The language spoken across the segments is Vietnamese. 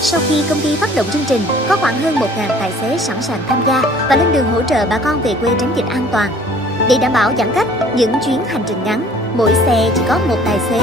Sau khi công ty phát động chương trình, có khoảng hơn 1.000 tài xế sẵn sàng tham gia và lên đường hỗ trợ bà con về quê tránh dịch an toàn. Để đảm bảo giãn cách, những chuyến hành trình ngắn, mỗi xe chỉ có một tài xế,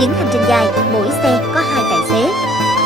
những hành trình dài, mỗi xe có hai tài xế.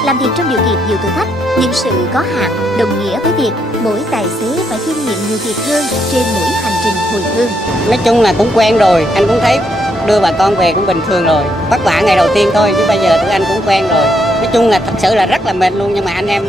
Làm việc trong điều kiện nhiều thử thách, nhưng sự có hạn đồng nghĩa với việc mỗi tài xế phải kiêm nhiệm nhiều việc hơn trên mỗi hành trình hồi hương. Nói chung là cũng quen rồi, anh cũng thấy đưa bà con về cũng bình thường rồi. Vất vả ngày đầu tiên thôi chứ bây giờ tụi anh cũng quen rồi. Nói chung là thật sự là rất là mệt luôn nhưng mà anh em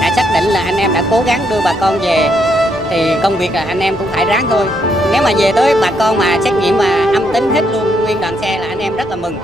đã xác định là anh em đã cố gắng đưa bà con về thì công việc là anh em cũng phải ráng thôi. Nếu mà về tới bà con mà xét nghiệm mà âm tính hết luôn nguyên đoàn xe là anh em rất là mừng.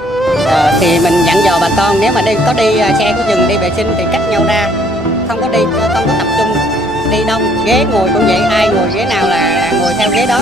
Ờ, thì mình dặn dò bà con nếu mà đi có đi à, xe của dừng đi vệ sinh thì cách nhau ra không có đi không có tập trung đi đông ghế ngồi cũng vậy ai ngồi ghế nào là ngồi theo ghế đó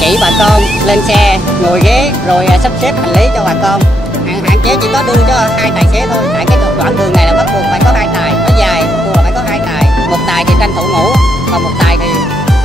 chỉ bà con lên xe ngồi ghế rồi à, sắp xếp hành lý cho bà con. Hạn, hạn chế chỉ có đưa cho hai tài xế thôi. Tại cái đoạn đường này là bắt buộc phải có hai tài nó dài buộc là phải có hai tài. Một tài thì tranh thủ ngủ còn một tài thì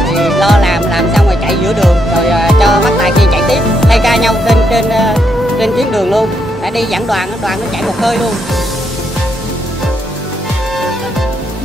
thì lo làm làm xong rồi chạy giữa đường rồi à, cho bắt tài kia chạy tiếp. Thay ca nhau trên trên à, trên tuyến đường luôn. Phải đi dẫn đoàn đoàn nó chạy một hơi luôn.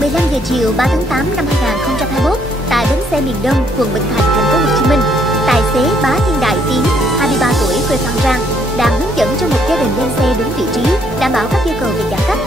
15 giờ chiều 3 tháng 8 năm 2021 tại bến xe miền Đông, quận Bình Thạnh, thành phố Hồ Chí Minh, tài xế Bá Thiên Đại Tiến, 23 tuổi, quê Phan Rang, đang hướng dẫn cho một gia đình lên xe đúng vị trí, đảm bảo các yêu cầu về giãn cách.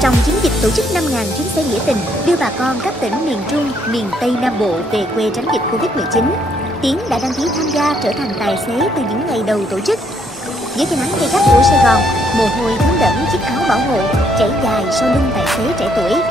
Trong chiến dịch tổ chức 5.000 chuyến xe nghĩa tình đưa bà con các tỉnh miền Trung, miền Tây Nam Bộ về quê tránh dịch Covid-19, Tiến đã đăng ký tham gia trở thành tài xế từ những ngày đầu tổ chức. Dưới cái nắng gay gắt của Sài Gòn, mồ hôi thấm đẫm chiếc áo bảo hộ chảy dài sau lưng tài xế trẻ tuổi.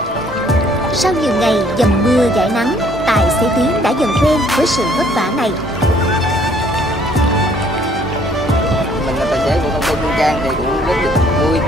Sau nhiều ngày dầm mưa giải nắng, tài xế Tiến đã dần quen với sự vất vả này. mình là tài xế của công ty Phương Trang thì cũng rất là vui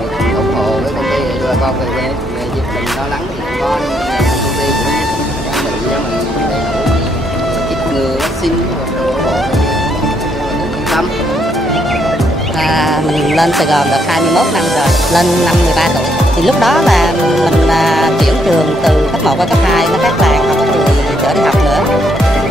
được ủng hộ với công ty để đưa bà con về quê về dịch bệnh lo lắng thì cũng có nhưng mà công ty cũng trang bị cho mình đầy đủ chích ngừa vaccine và ủng hộ yên tâm à, mình lên Sài Gòn được 21 năm rồi, lên năm 13 tuổi. Thì lúc đó là mình à, chuyển trường từ cấp 1 qua cấp 2 nó khác làng không có người trở đi học nữa.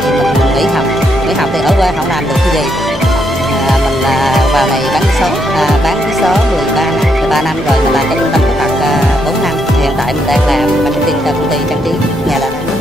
Thì mình nghỉ học, nghỉ học thì ở quê không làm được cái gì. À, mình à, vào này bán số, à, bán cái số 13 năm, 3 năm rồi mình làm cái trung tâm kỹ thuật à, 4 năm. Hiện tại mình đang làm marketing cho công ty trang trí nhà đà nẵng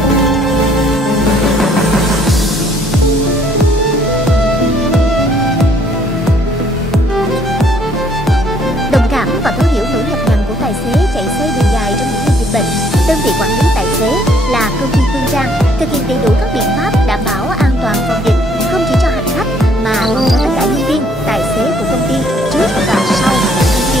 đơn vị quản lý tài xế là công ty Phương Trang thực hiện đầy đủ các biện pháp đảm bảo an toàn phòng dịch không chỉ cho hành khách mà còn cho tất cả nhân viên, tài xế của công ty trước và sau ngày đi.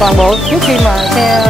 toàn bộ trước khi mà xe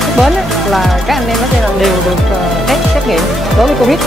xuất bến ấy, là các anh em lái xe là đều được ờ, test xét nghiệm đối với covid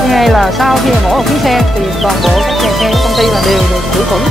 thứ hai là sau khi mà mỗi một chuyến xe thì toàn bộ các nhà xe của công ty là đều được khử khuẩn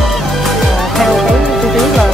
ờ, theo cái tiêu chí là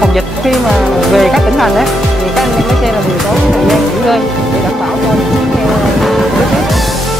phòng dịch khi mà về các tỉnh thành ấy thì các anh em lái xe là đều có thời gian nghỉ ngơi để đảm bảo cho theo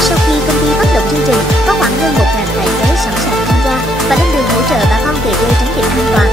Sau khi công ty phát động chương trình, có khoảng hơn 1.000 tài xế sẵn sàng tham gia và lên đường hỗ trợ bà con về quê tránh dịch an toàn.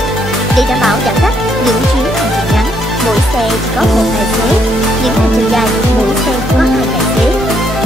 Để đảm bảo giãn cách, những chuyến hành trình ngắn, mỗi xe chỉ có một tài xế, những hành trình dài, mỗi xe có hai tài xế.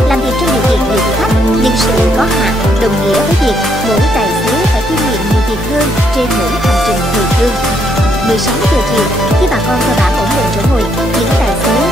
Làm việc trong điều kiện nhiều khách thách, nhưng sự có hạn đồng nghĩa với việc mỗi tài xế phải kiêm nhiệm nhiều việc hơn trên mỗi hành trình hồi hương. 16 giờ chiều, khi bà con cơ bản ổn định chỗ ngồi, những tài xế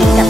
She's got